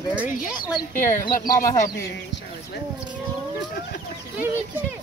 Very gently. Here, let Mama help you.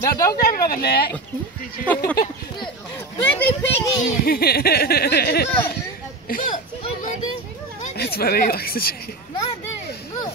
No, don't grab it by the neck. Baby piggy! Look, look, look, Linda. It's funny. He likes the chicken. Not there. Look.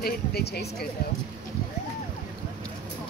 They, they taste good though.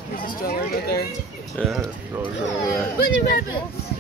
Here's the stroller right there. Yeah, rollers right there. Bunny rabbits.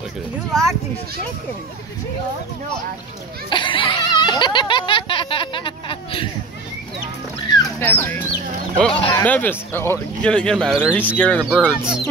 Look at it. You like these chickens? No, actually. Oh, Memphis! Oh, oh get, it, get him out of there. He's scaring the birds.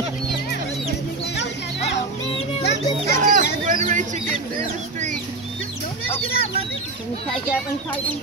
Can you take that one, Clayton?